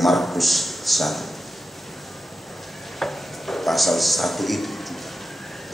Markus 1 pasal 1 itu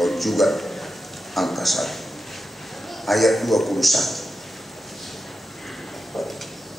atau juga angka 1 ayat 21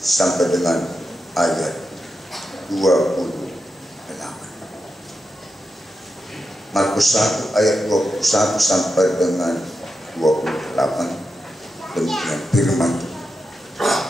sampai dengan ayat 28 Markus 1 ayat 21 sampai dengan 28 demikian firman Tuhan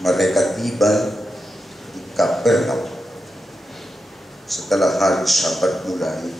mereka tiba di Kapernaum. Setelah hari Sabat mulai,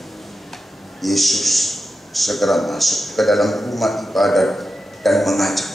Yesus segera masuk ke dalam rumah ibadat dan mengajar.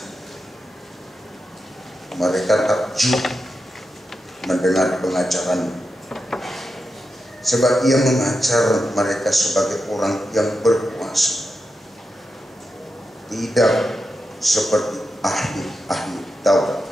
Mereka takjub mendengar pengajaran sebab ia mengajar mereka sebagai orang yang berkuasa tidak seperti ahli-ahli Taurat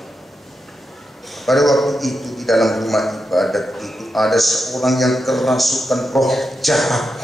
pada waktu itu di dalam rumah ibadat itu ada seorang yang kerasukan roh jahat.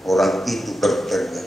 Orang itu berteriak,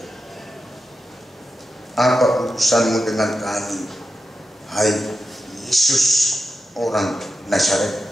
apa urusanmu dengan kami, hai Yesus orang Nazaret?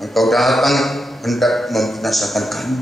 Engkau datang hendak membinasakan kami.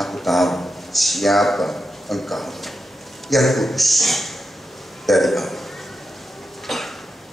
Aku tahu siapa engkau yang kudus dari Allah.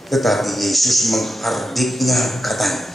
Tetapi Yesus menghardiknya katanya,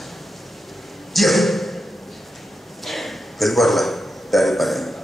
diam, keluarlah daripadanya.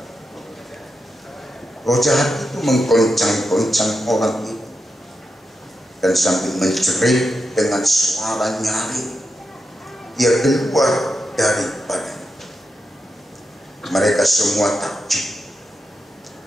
Roh jahat itu menggoncang-goncang orang itu dan sambil menjerit dengan suara nyaring, ia keluar daripadanya. Mereka semua takjub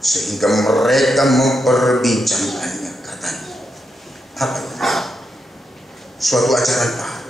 sehingga mereka memperbincangkannya katanya. Apa? Suatu ajaran baru.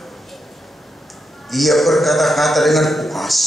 Ia berkata-kata dengan puas.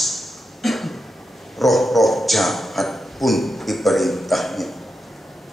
Roh-roh jahat pun diperintahnya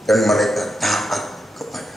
dan mereka taat kepada.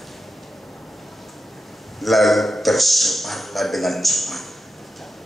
Lalu tersebarlah dengan cepat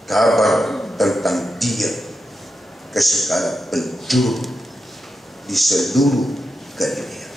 kabar tentang dia ke segala penjuru di seluruh Galilea.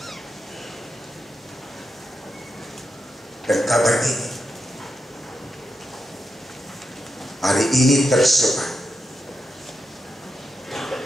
Dan kabar ini hari ini tersebar.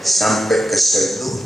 Sampai ke seluruh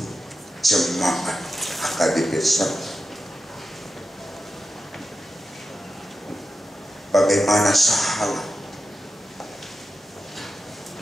jemaat AKBP Bagaimana sahalah,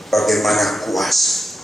bagaimana kuasa?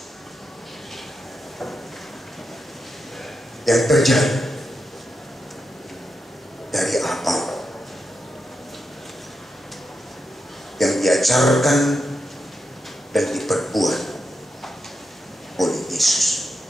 Yang terjadi dari apa yang diajarkan dan diperbuat oleh Yesus.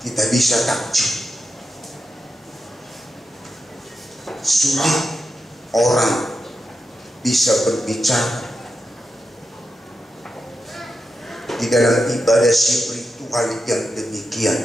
Kita bisa takjub. Sulit orang bisa berbicara di dalam ibadah spiritual yang demikian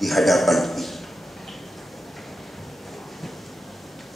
di hadapan kita.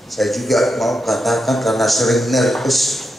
Saya juga mau katakan karena sering nervous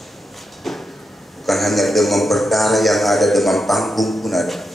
bukan hanya demam berdarah yang ada demam panggung pun ada.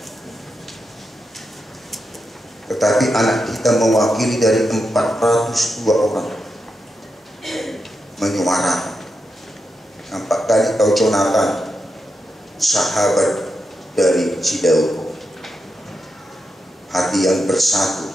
Tetapi anak kita mewakili dari 402 orang. Menyuarakan. Nampak kali kau Jonathan sahabat dari Cidaud hati yang bersatu.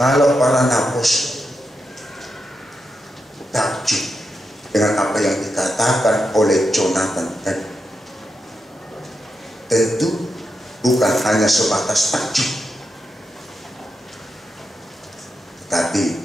Kalau para napos takjub dengan apa yang dikatakan oleh Jonathan tadi tentu bukan hanya sebatas takjub Nabi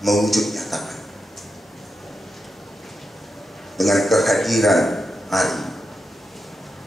mewujud nyatakan dengan kehadiran hari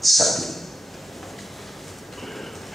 Sabtu.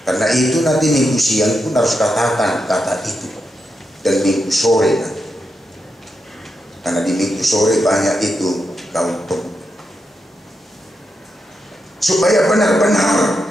Karena itu nanti minggu siang pun harus katakan kata itu dan minggu sore nanti. Karena di minggu sore banyak itu kaum. Supaya benar-benar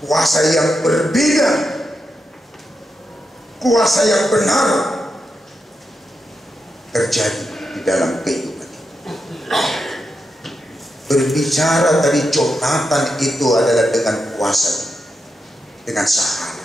kuasa yang berbeda, kuasa yang benar terjadi di dalam kehidupan. Berbicara dari Jonathan itu adalah dengan kuasa, dengan sahara.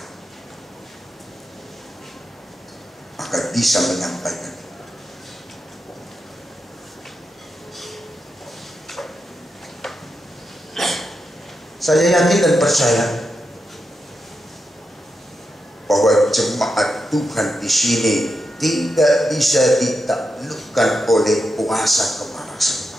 Maka bisa menyampaikan Saya yakin dan percaya bahwa jemaat Tuhan di sini tidak bisa ditaklukkan oleh puasa kemarasan.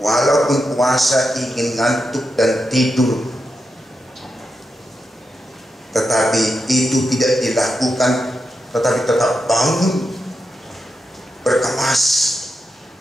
Walaupun puasa ingin ngantuk dan tidur, tetapi itu tidak dilakukan, tetapi tetap bangun, berkemas,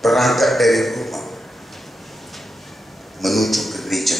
berangkat dari rumah, menuju gereja.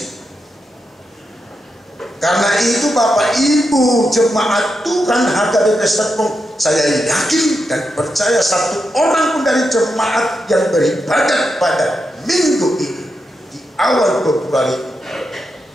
Karena itu Bapak Ibu jemaat Tuhan HKBP Serpong saya yakin dan percaya satu orang pun dari jemaat yang beribadah pada minggu ini di awal Februari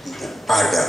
tidak ada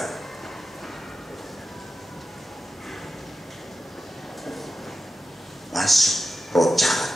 masuk roh jahat.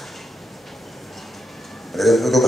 Ada yang betul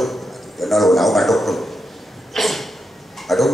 Karena lo ngadok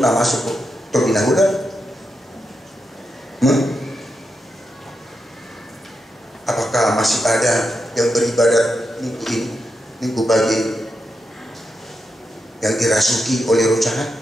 na masuk to binahuda. Hmm? Apakah masih ada yang beribadat minggu ini, minggu pagi yang dirasuki oleh roh jahat?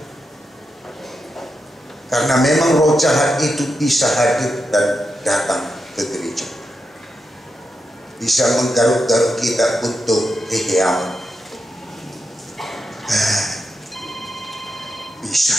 Karena memang roh jahat itu bisa hadir dan datang ke gereja. Bisa menggaruk-garuk kita untuk heheam. Bisa.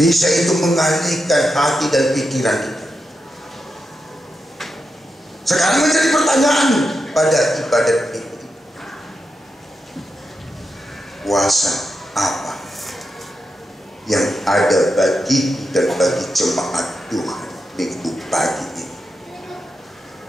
Bisa itu mengalihkan hati dan pikiran kita. Sekarang menjadi pertanyaan pada ibadat ini. Puasa apa yang ada bagi dan bagi jemaat Tuhan minggu pagi ini?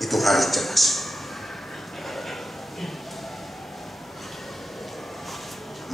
Itu harus jelas.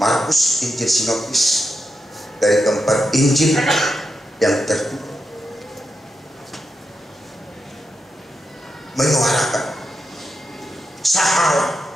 Markus Injil Sinoptis dari tempat Injil yang tertutup menyuarakan. Sahara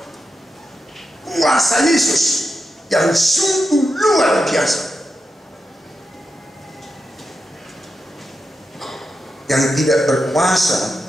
kuasa Yesus yang sungguh luar biasa. Yang tidak berkuasa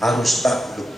harus takluk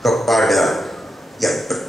kepada yang berkuasa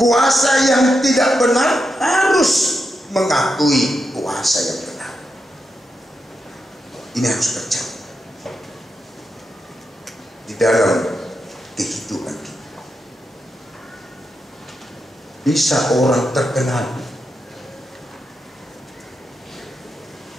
Kuasa yang tidak benar harus mengakui kuasa yang benar. Ini harus terjadi di dalam kehidupan kita. Bisa orang terkenal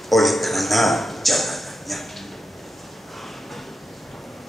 oleh karena jabatannya,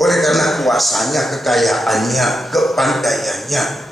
oleh karena kuasanya, kekayaannya, kepandaiannya,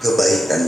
kebaikan.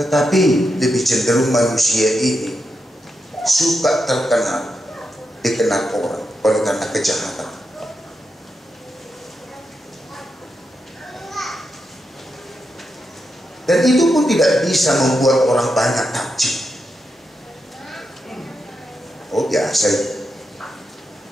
Tetapi lebih cenderung manusia ini suka terkenal dikenal orang oleh karena kejahatan. Dan itu pun tidak bisa membuat orang banyak takjub. Oh biasa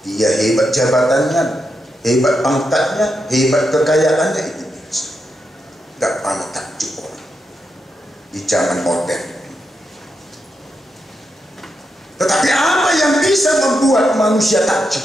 Dia hebat jabatannya, hebat pangkatnya, hebat kekayaannya itu biasa. Gak pernah takjub orang di zaman modern. Tetapi apa yang bisa membuat manusia takjub?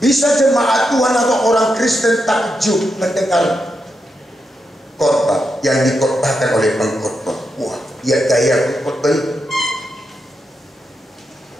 Bisa jemaat Tuhan atau orang Kristen takjub mendengar khotbah yang dikhotbahkan oleh pengkhotbah. Wah, dia gaya itu.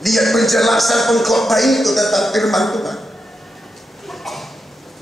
Lihat penjelasan pengkhotbah itu tentang firman Tuhan.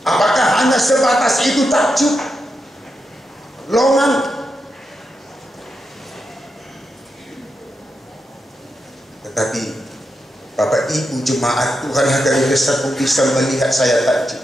Apakah hanya sebatas itu takjub? Longan? Tetapi Bapak Ibu jemaat Tuhan besar pun bisa melihat saya takjub.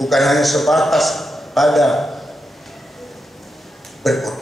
Bukan hanya sebatas pada berkhotbah.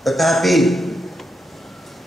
Tetapi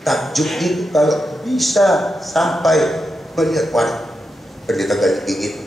takjub itu kalau bisa sampai melihat wah pendeta gaji itu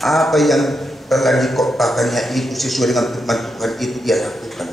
apa yang telah dikotbahkannya itu sesuai dengan firman Tuhan itu dia lakukan.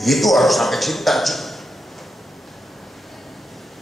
Itu harus sampai situ takjub.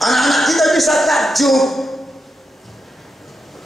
Anak-anak kita bisa takjub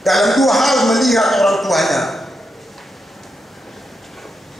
dalam dua hal melihat orang tuanya.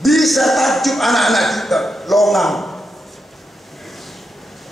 Bisa takjub anak-anak kita longang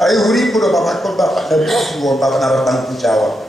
Ayo huri pun bapak kau bapak dan bos bapak naruh tanggung jawab.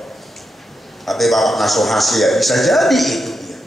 Tapi bapak naso hasil bisa jadi itu dia.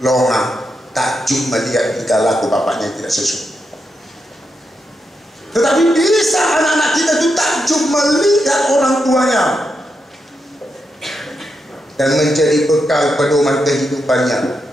Longa takjub melihat jika laku bapaknya tidak sesuai. Tetapi bisa anak-anak kita itu takjub melihat orang tuanya dan menjadi bekal pedoman kehidupannya.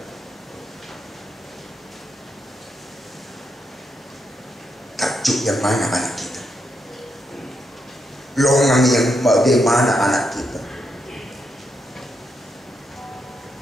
Takjub yang mana anak kita? Longang yang bagaimana anak kita.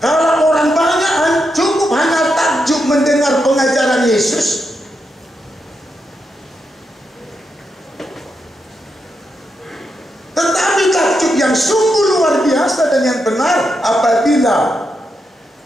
Kalau orang banyak cukup hanya takjub mendengar pengajaran Yesus. Tetapi takjub yang sungguh luar biasa dan yang benar apabila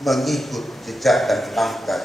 mengikut jejak dan langkah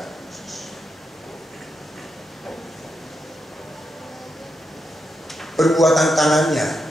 perbuatan tangannya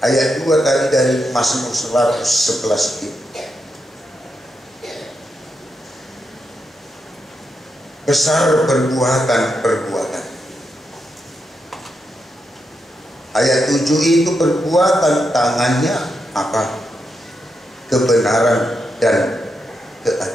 Ayat 2 tadi dari Mazmur 111 itu. Besar perbuatan-perbuatan. Ayat 7 itu perbuatan tangannya apa? Kebenaran dan keadilan.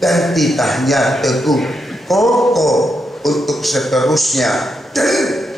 Dan titahnya teguh, kokoh untuk seterusnya dan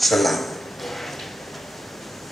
selamat.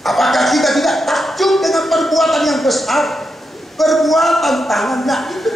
Apakah kita tidak takjub dengan perbuatan yang besar? Perbuatan tangannya itu.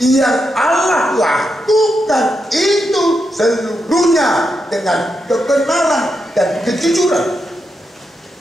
Yang Allah lakukan itu seluruhnya dengan kebenaran dan kejujuran.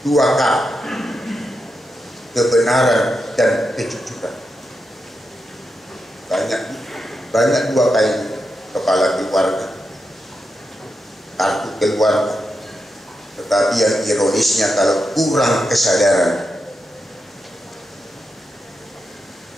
Dua kali. Kebenaran dan kejujuran. Banyak banyak dua kali kepala keluarga. Kartu keluarga tetapi yang ironisnya kalau kurang kesadaran.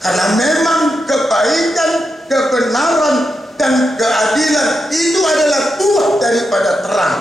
Karena memang kebaikan, kebenaran, dan keadilan itu adalah buah daripada terang.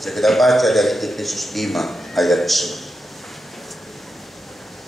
Bisa kita baca dari Efesus 5 ayat 10.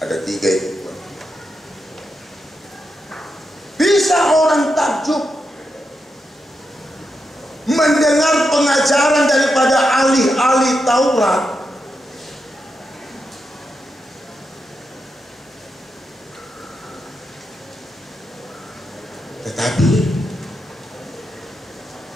Ada tiga itu. Bisa orang takjub mendengar pengajaran daripada ahli-ahli Taurat tetapi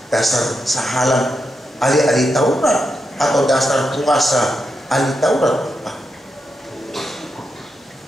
dasar sahalan ahli-ahli Taurat atau dasar puasa ahli Taurat apa?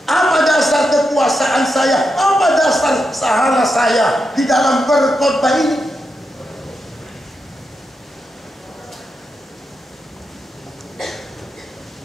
Apa dasar kekuasaan saya? Apa dasar sahala saya di dalam berkhotbah ini?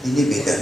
Ini beda.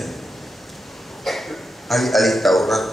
Ahli-ahli Taurat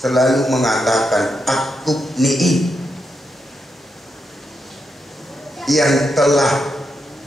selalu mengatakan aku ni'i yang telah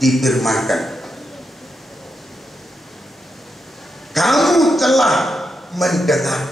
difirmankan. Kamu telah mendengar.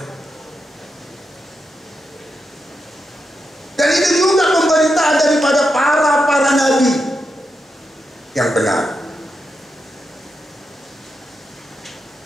Dan itu juga pemerintahan daripada para-para nabi yang benar.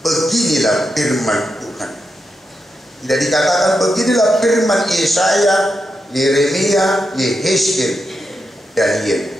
Beginilah firman Tuhan. Tidak dikatakan beginilah firman Yesaya, Yeremia, Yehezkiel, Daniel.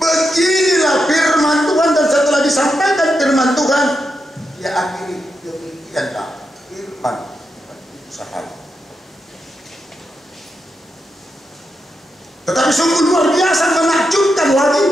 Beginilah firman Tuhan dan setelah disampaikan firman Tuhan, ya akhiri demikianlah firman sehari. Tetapi sungguh luar biasa menakjubkan lagi.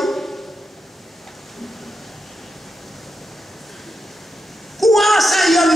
Kuasa yang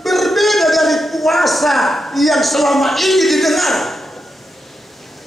berbeda dari kuasa yang selama ini didengar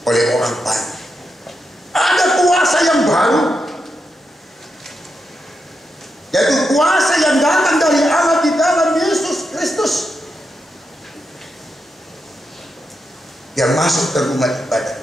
oleh orang banyak. Ada kuasa yang baru, yaitu kuasa yang datang dari Allah di dalam Yesus Kristus yang masuk ke rumah ibadah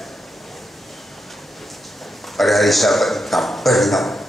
pada hari Sabat Kapernaum.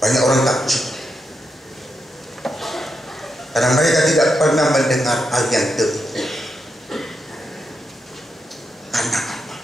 Banyak orang takjub karena mereka tidak pernah mendengar hal yang demikian. Karena apa?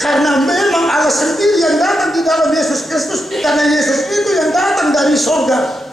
Karena memang Allah sendiri yang datang di dalam Yesus Kristus. Karena Yesus itu yang datang dari sorga.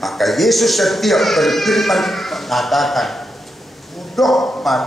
Maka Yesus setiap berfirman mengatakan, Udok Tuhan,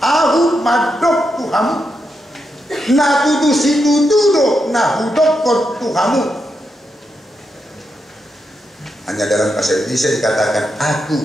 Aku madok Tuhan, Na tudu si tudo, na hudok kot Tuhamu. Hanya dalam bahasa Indonesia dikatakan, Aku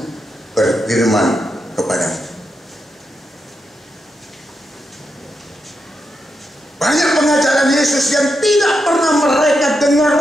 berfirman kepadamu. Banyak pengajaran Yesus yang tidak pernah mereka dengar.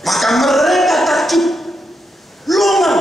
Maka mereka takjub, lomang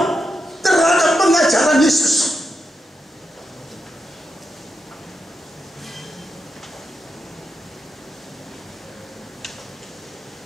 terhadap pengajaran Yesus.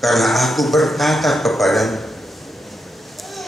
Karena aku berkata kepadamu,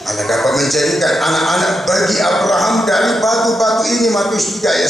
Allah dapat menjadikan anak-anak bagi Abraham dari batu-batu ini Matius 3 ayat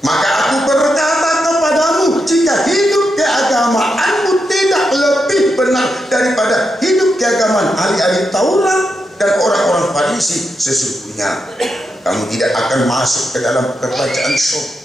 9. Maka aku berkata kepadamu, jika hidup keagamaanmu tidak lebih benar daripada hidup keagamaan ahli-ahli Taurat dan orang-orang Farisi, sesungguhnya kamu tidak akan masuk ke dalam kerajaan surga.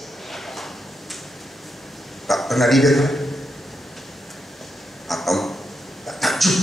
Tak pernah didengar atau tak takjub.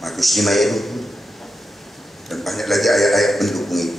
Matius 5 ayat 20 dan banyak lagi ayat-ayat pendukung ini.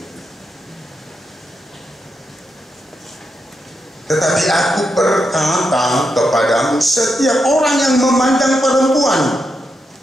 Tetapi aku berkata kepadamu setiap orang yang memandang perempuan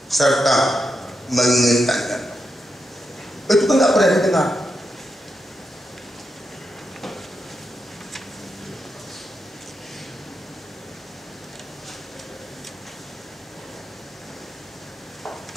serta menginginkannya itu kan nggak pernah didengar.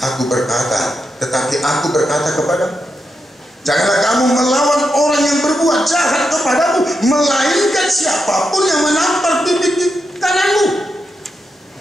Aku berkata, tetapi aku berkata kepadamu, janganlah kamu melawan orang yang berbuat jahat kepadamu, melainkan siapa pun yang menampar pipi kananmu.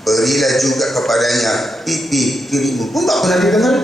Berilah juga kepadanya pipi kirimu. Kau nggak pernah didengar?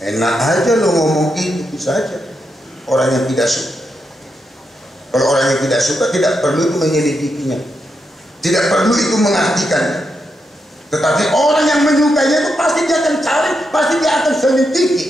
Enak aja lo ngomong gitu bisa aja. Orang yang tidak suka. Kalau orang yang tidak suka tidak perlu itu menyelidikinya. Tidak perlu itu mengartikannya. Tetapi orang yang menyukainya itu pasti dia akan cari, pasti dia akan selidiki.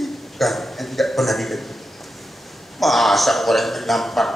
Bukan, yang tidak pernah didengar. Masa orang yang nampak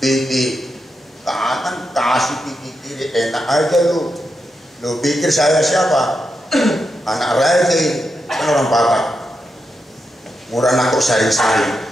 pipi kanan kasih pipi kiri enak aja lu. Lu pikir saya siapa? Anak raja kan orang Batak. Murah nakuk saring-saring.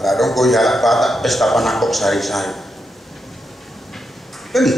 Ada dong kau jalan batak pesta panakok sehari-hari. Ini.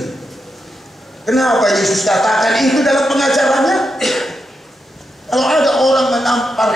Kenapa Yesus katakan itu dalam pengajarannya? Kalau ada orang menampar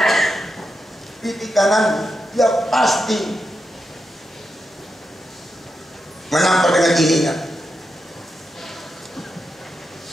pipi kanan, dia pasti menampar dengan ininya.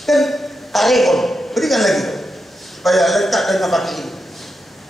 Dan tarekon, berikan lagi supaya lekat dengan pakai ini.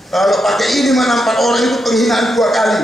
Kalau pakai ini menampar orang itu penghinaan dua kali.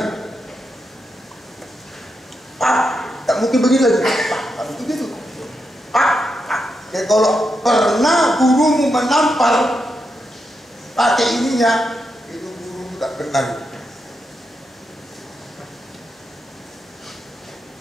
Pak, tak mungkin begini lagi. Tak mungkin gitu. Pak, pak. Ya kalau pernah gurumu menampar pakai ininya, itu guru tak benar.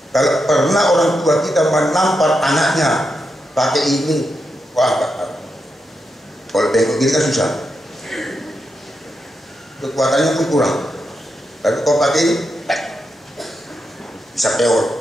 Kalau pernah orang tua kita menampar anaknya pakai ini, wah tak Kalau bengkok gini kan susah. Kekuatannya pun kurang. Tapi kau pakai ini, bisa peor.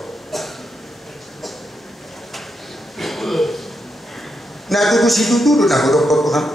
Nah tutu situ dulu nah dokter Tuhan.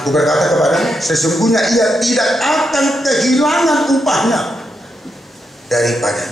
Aku berkata kepada sesungguhnya ia tidak akan kehilangan upahnya daripada.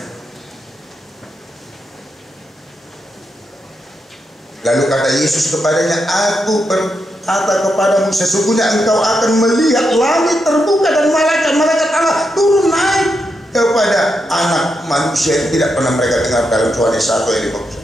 Lalu kata Yesus kepadanya, aku berkata kepadamu, sesungguhnya engkau akan melihat langit terbuka dan malaikat-malaikat Allah turun naik kepada anak manusia yang tidak pernah mereka dengar dalam Yohanes 1 ayat 50.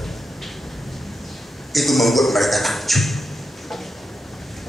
Itu membuat mereka takjub.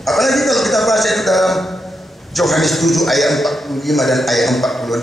Apalagi kalau kita baca itu dalam Yohanes 7 ayat 45 dan ayat 46.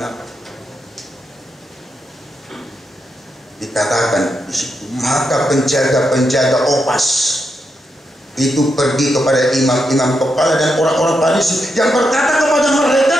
Dikatakan di situ, maka penjaga-penjaga opas itu pergi kepada imam-imam kepala dan orang-orang Farisi yang berkata kepada mereka,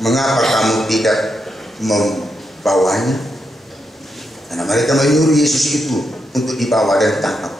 mengapa kamu tidak membawanya? Karena mereka menyuruh Yesus itu untuk dibawa dan ditangkap.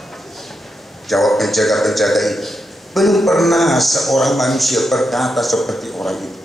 Jawab penjaga-penjaga itu. Belum pernah seorang manusia berkata seperti orang itu.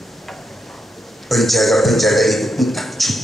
Penjaga-penjaga itu pun takjub.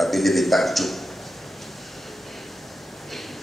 Tapi lebih takjub.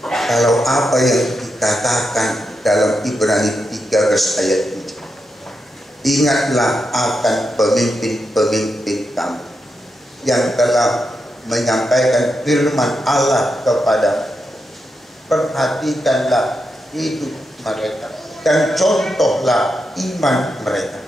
Kalau apa yang dikatakan dalam Ibrani 13 ayat 7. Ingatlah akan pemimpin-pemimpin kamu yang telah menyampaikan firman Allah kepada perhatikanlah hidup mereka dan contohlah iman mereka.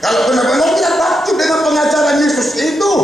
Kalau benar-benar kita takjub dengan pengajaran Yesus itu,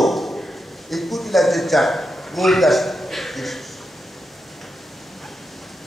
ikutilah jejak mudas Yesus.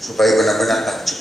Supaya benar-benar takjub.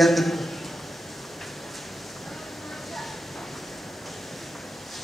Yang kedua,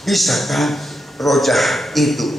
Bisakah rojah itu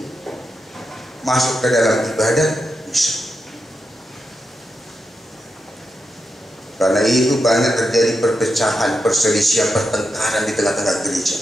masuk ke dalam ibadah? Bisa. Karena itu banyak terjadi perpecahan, perselisihan, pertengkaran di tengah-tengah gereja.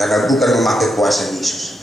Karena bukan memakai kuasa Yesus.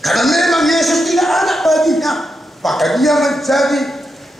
Karena memang Yesus tidak ada baginya. Maka dia menjadi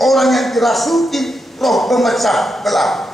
orang yang dirasuki roh pemecah belah.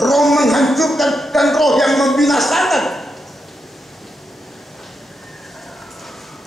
Roh menghancurkan dan roh yang membinasakan.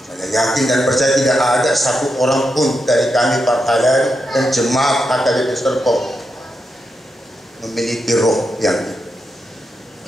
Saya yakin dan percaya tidak ada satu orang pun dari kami halal dan jemaat HKBP Serpong memiliki roh yang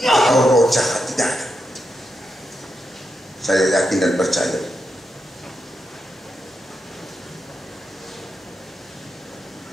atau roh jahat tidak ada. Saya yakin dan percaya.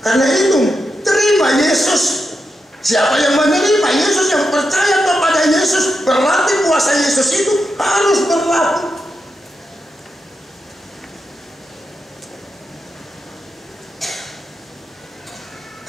Karena itu terima Yesus Siapa yang menerima Yesus, yang percaya kepada Yesus, berarti puasa Yesus itu harus berlaku.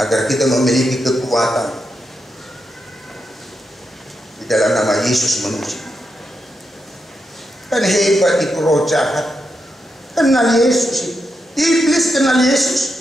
Agar kita memiliki kekuatan di dalam nama Yesus menuju. Kan hebat itu roh jahat. Kenal Yesus. Iblis kenal Yesus.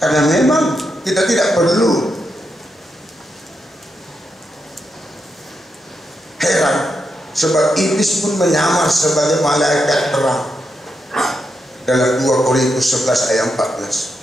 Karena memang kita tidak perlu heran sebab iblis pun menyamar sebagai malaikat terang dalam 2 Korintus 11 ayat 14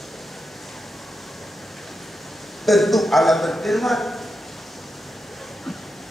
tentu Allah berfirman.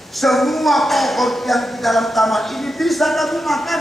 Semua pokok yang di dalam taman ini bisa kamu makan.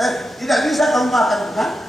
Eh tidak bisa kamu makan bukan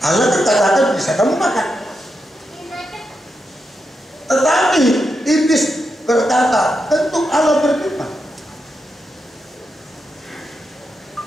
Allah katakan bisa kamu makan. Tetapi iblis berkata, tentu Allah berfirman.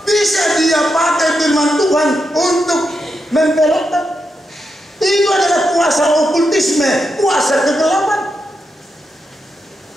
Bisa dia pakai firman Tuhan untuk membelokkan. Itu adalah kuasa okultisme, kuasa kegelapan.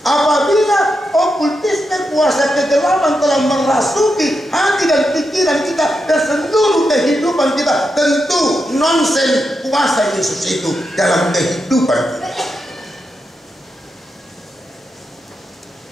Apabila okultisme kuasa kegelapan telah merasuki hati dan pikiran kita dan seluruh kehidupan kita, tentu nonsen kuasa Yesus itu dalam kehidupan kita.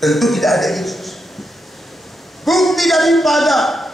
Tentu tidak ada Yesus. Bukti daripada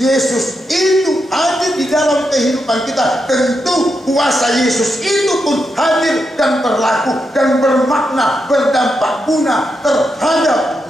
Yesus itu hadir di dalam kehidupan kita. Tentu kuasa Yesus itu pun hadir dan berlaku dan bermakna, berdampak guna terhadap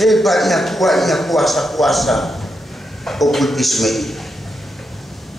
hebatnya kuatnya kuasa-kuasa okultisme ini.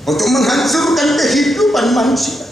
Untuk menghancurkan kehidupan manusia.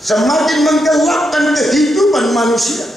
Semakin menggelapkan kehidupan manusia.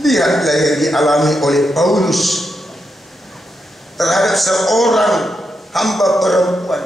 Lihatlah yang dialami oleh Paulus terhadap seorang hamba perempuan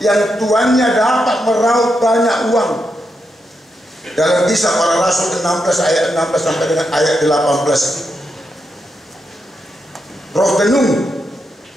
yang tuannya dapat meraup banyak uang dalam kisah para rasul 16 ayat 16 sampai dengan ayat 18 roh tenung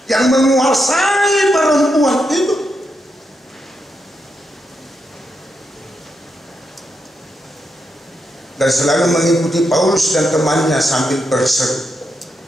yang menguasai perempuan itu dan selalu mengikuti Paulus dan temannya sambil berseru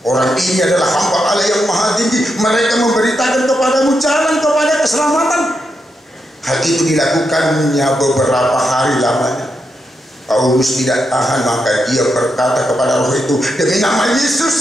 Orang ini adalah hamba Allah yang maha tinggi. Mereka memberitakan kepadamu jalan kepada keselamatan. Hal itu dilakukannya beberapa hari lamanya. Paulus tidak tahan maka dia berkata kepada roh itu demi nama Yesus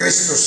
Kristus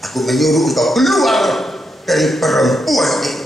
aku menyuruh engkau keluar dari perempuan ini.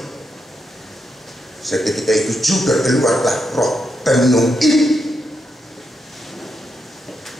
Seketika itu juga keluarlah roh tenung ini.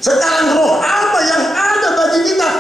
Sekarang roh apa yang ada bagi kita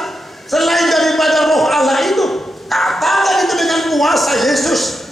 selain daripada roh Allah itu? Katakan itu dengan kuasa Yesus?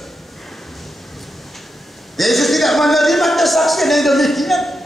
Yesus tidak menerima kesaksian yang demikian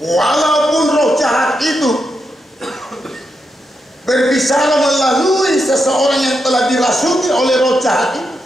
walaupun roh jahat itu berbicara melalui seseorang yang telah dirasuki oleh roh jahat itu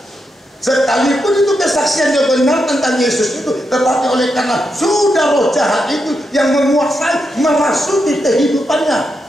Sekalipun itu kesaksiannya benar tentang Yesus itu, tetapi oleh karena sudah roh jahat itu yang menguasai, merasuki kehidupannya.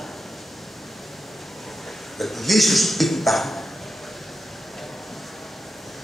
Yesus itu tahu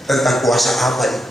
tentang kuasa apa itu.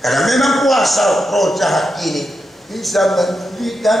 Karena memang kuasa roh jahat ini bisa menyulitkan,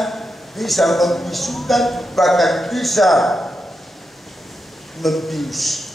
bisa membisukan, bahkan bisa membius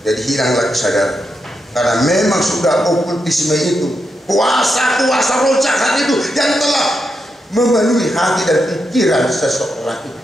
jadi hilanglah kesadaran. Karena memang sudah okultisme itu, kuasa-kuasa roh jahat itu yang telah memenuhi hati dan pikiran seseorang itu.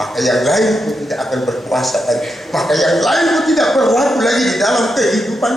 Maka yang lain pun tidak akan berkuasa lagi. Maka yang lain pun tidak berlaku lagi di dalam kehidupan.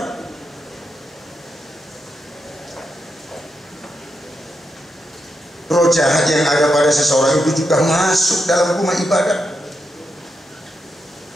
Roh jahat yang ada pada seseorang itu juga masuk dalam rumah ibadah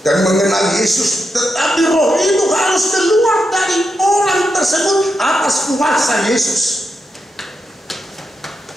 dan mengenal Yesus, tetapi roh itu harus keluar dari orang tersebut atas kuasa Yesus.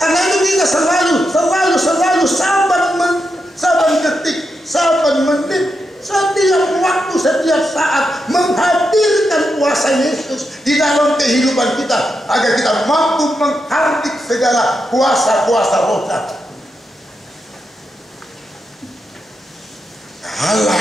Karena itu kita selalu, selalu, selalu saban, men, saban detik, saban menit, setiap waktu, setiap saat menghadirkan kuasa Yesus di dalam kehidupan kita agar kita mampu menghardik segala kuasa-kuasa roh Allah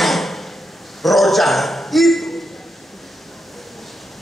roja itu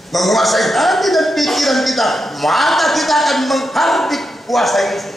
menguasai hati dan pikiran kita maka kita akan menghardik kuasa Yesus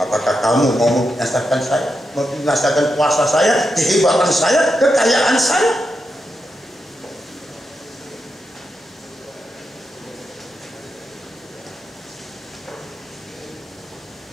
apakah kamu mau membinasakan saya membinasakan kuasa saya kehebatan saya kekayaan saya?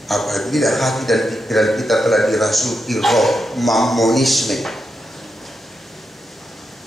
Apabila hati dan pikiran kita telah dirasuki roh mamonisme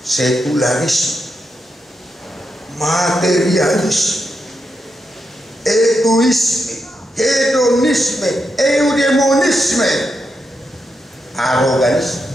sekularisme, materialisme, egoisme, hedonisme, eudemonisme, aroganisme.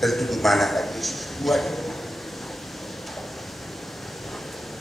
Tentu di mana Yesus buat?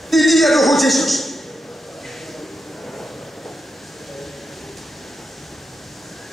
Di dia roh Yesus.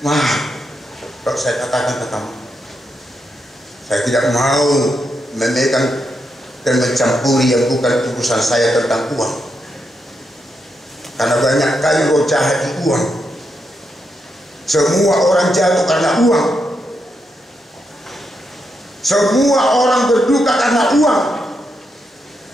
Wah, kalau saya katakan ke kamu, saya tidak mau memegang dan mencampuri yang bukan urusan saya tentang uang. Karena banyak kali roh jahat di uang. Semua orang jatuh karena uang. Semua orang berduka karena uang.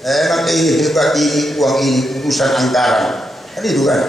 Emang ini hebat ini uang ini urusan anggaran. Kan itu kan.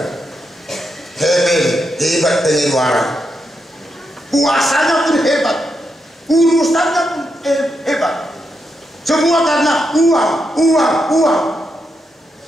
Hebat, hebat pengeluaran. Puasanya pun hebat. Urusannya pun hebat. Semua karena uang, uang, uang.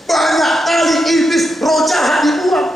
Banyak kali iblis roh jahat di uang.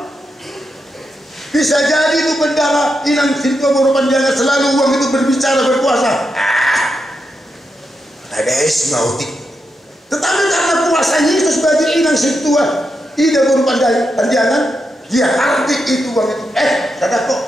Bisa jadi itu bendara inang sinto merupakan jangan selalu uang itu berbicara berkuasa. Ah, ada es mautik. Tetapi karena kuasa Yesus bagi inang sinto ide berupa panjangan, dia hardik itu uang itu. Eh, kata kok,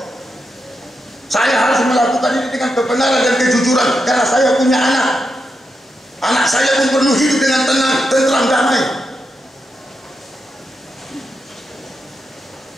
saya harus melakukan ini dengan kebenaran dan kejujuran karena saya punya anak. Anak saya pun perlu hidup dengan tenang, tentram, damai.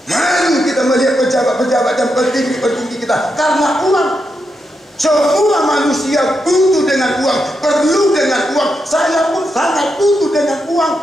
Mari kita melihat pejabat-pejabat dan petinggi-petinggi kita karena uang. Semua manusia butuh dengan uang, perlu dengan uang. Saya pun sangat butuh dengan uang.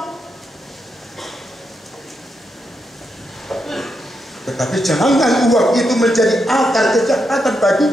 Tetapi jangan uang itu menjadi akar kejahatan bagi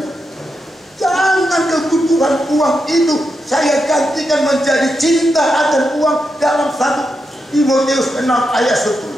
Jangan kebutuhan uang itu saya gantikan menjadi cinta akan uang dalam satu Timotius 6 ayat 10.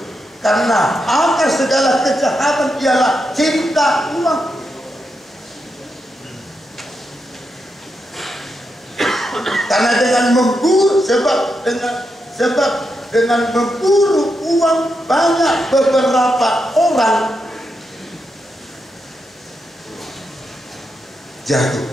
Karena akar segala kejahatan ialah cinta uang. Karena dengan memburu sebab dengan sebab dengan memburu uang banyak beberapa orang jatuh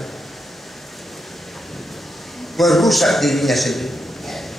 merusak dirinya sendiri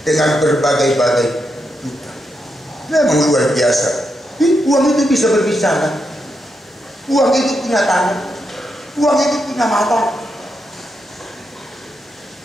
dengan berbagai-bagai Memang luar biasa. Uang itu bisa berbicara. Uang itu punya tangan. Uang itu punya mata.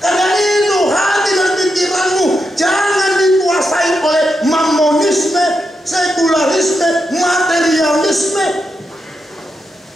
Karena itu hati dan pikiranmu jangan dikuasai oleh mamonisme, sekularisme, materialisme,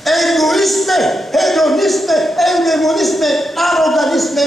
egoisme, hedonisme, eudemonisme, aroganisme.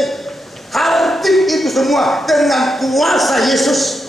Hati itu semua dengan kuasa Yesus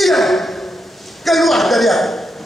dia dari aku.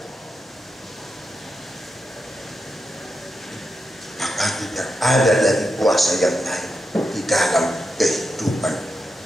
Maka tidak ada lagi kuasa yang lain di dalam kehidupan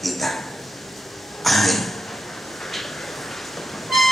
kita. Amin.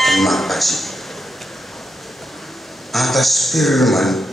Terima kasih atas firman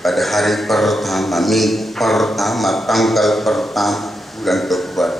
pada hari pertama, minggu pertama, tanggal pertama bulan keempat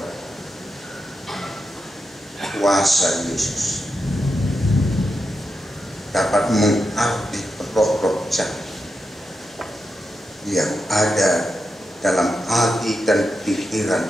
kuasa Yesus dapat mengabdi roh-roh jahat yang ada dalam hati dan pikiran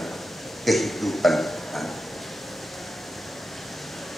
kehidupan kami.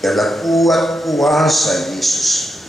Adalah kuat kuasa Yesus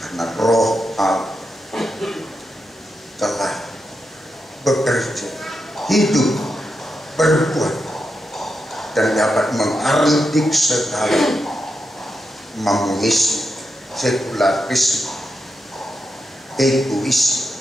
karena roh Allah telah bekerja, hidup, berbuat dan dapat menghardik sekali mamonisme, sekularisme, egoisme,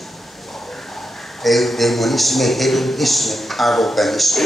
demonisme, hedonisme, aroganisme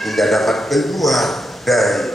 tidak dapat keluar dari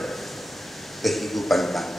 kehidupan kami.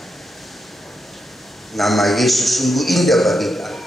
Nama Yesus sungguh indah bagi kami.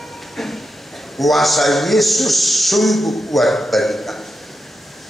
Kuasa Yesus sungguh kuat bagi kami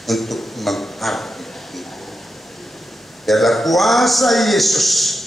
untuk menghargai. Adalah kuasa Yesus,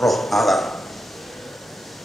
roh Allah,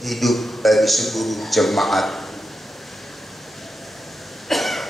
hidup bagi seluruh jemaat.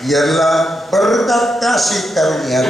Ialah berkat kasih karunia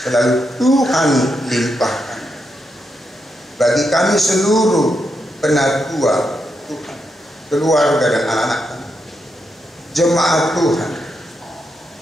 selalu Tuhan limpahkan bagi kami seluruh penatua Tuhan, keluarga dan anak-anak jemaat Tuhan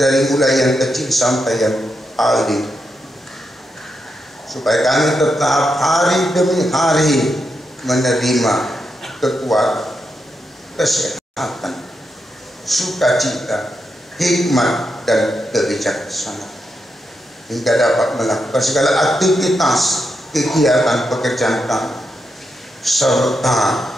dari mulai yang kecil sampai yang paling supaya kami tetap hari demi hari menerima kekuatan kesehatan sukacita hikmat dan kebijaksanaan. Hingga dapat melakukan segala aktivitas kegiatan pekerjaan kami serta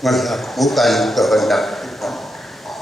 melakukan kehendak Tuhan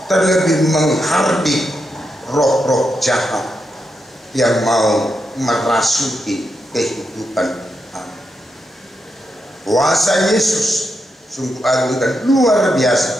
terlebih menghardik roh-roh jahat yang mau merasuki kehidupan kami. Kuasa Yesus sungguh agung dan luar biasa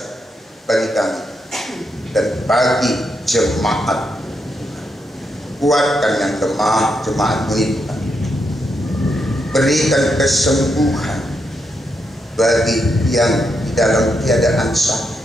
bagi kami dan bagi jemaat. Kuatkan yang lemah, jemaat menit. Berikan kesembuhan bagi yang di dalam keadaan sakit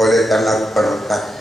oleh karena berkat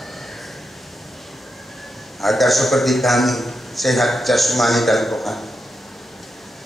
agar seperti kami sehat jasmani dan rohani.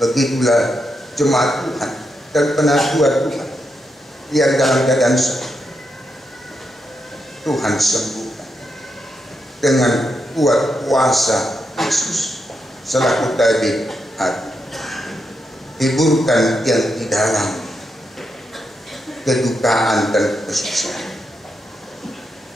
Begitulah jemaat Tuhan dan penatua Tuhan yang dalam keadaan sakit Tuhan sembuhkan dengan kuat kuasa Yesus selaku tadi hiburkan yang di dalam kedukaan dan kesusahan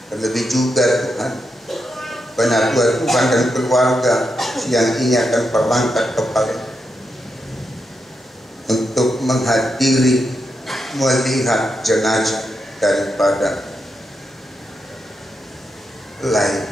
terlebih juga Tuhan penatua Tuhan dan keluarga yang ini akan berlangkat kepala. Untuk menghadiri melihat jenazah daripada lain.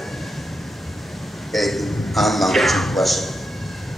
Yaitu amal kuasa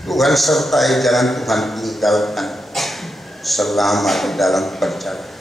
Tuhan sertai jalan Tuhan tinggalkan selama di dalam perjalanan.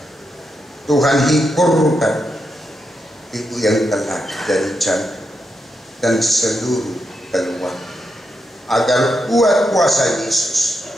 Tuhan hiburkan ibu yang telah dari jantung dan seluruh keluarga agar kuat kuasa Yesus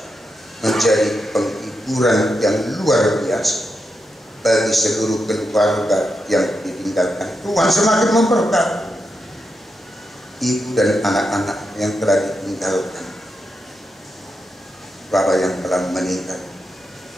menjadi penghiburan yang luar biasa bagi seluruh keluarga yang ditinggalkan. Tuhan semakin memberkati ibu dan anak-anak yang telah ditinggalkan. Bapak yang telah meninggal,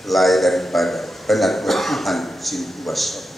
lain daripada penatuan Tuhan Sintuasa.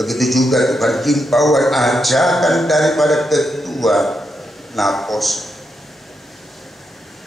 Begitu juga Tuhan himbauan ajakan daripada ketua Napos.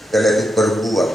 Telah diperbuat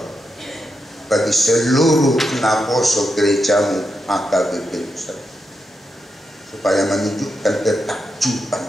bagi seluruh Naposo gerejamu maka Besar supaya menunjukkan ketakjuban.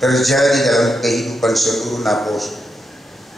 Terjadi dalam kehidupan seluruh Naposo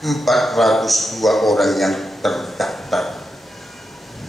402 orang yang terdaftar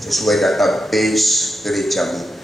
sesuai database gerejamu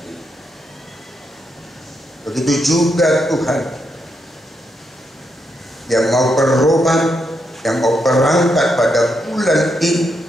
Begitu juga Tuhan yang mau berroman, yang mau berangkat pada bulan ini,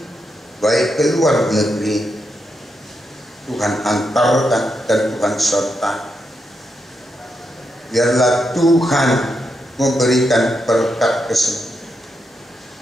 baik ke luar negeri, Tuhan antarkan dan Tuhan serta. Biarlah Tuhan memberikan berkat kesembuhan.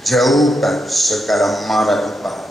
Jauhkan segala marah lupa.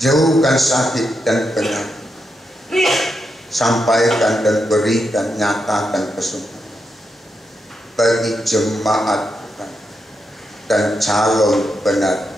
Jauhkan sakit dan penyakit sampaikan dan berikan nyatakan kesembuhan bagi jemaat Tuhan dan calon benar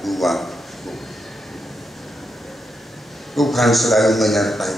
Tuhan selalu menyertai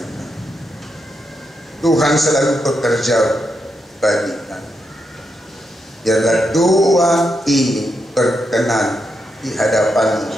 Tuhan selalu bekerja bagi kita biarlah doa ini berkenan di hadapanmu.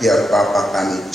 Ya Bapa kami di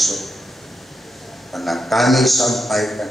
karena kami sampaikan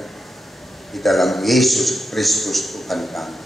di dalam Yesus Kristus Tuhan kami.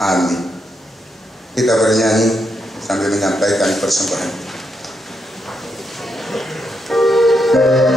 Amin. Kita bernyanyi sambil menyampaikan persembahan. Thank you.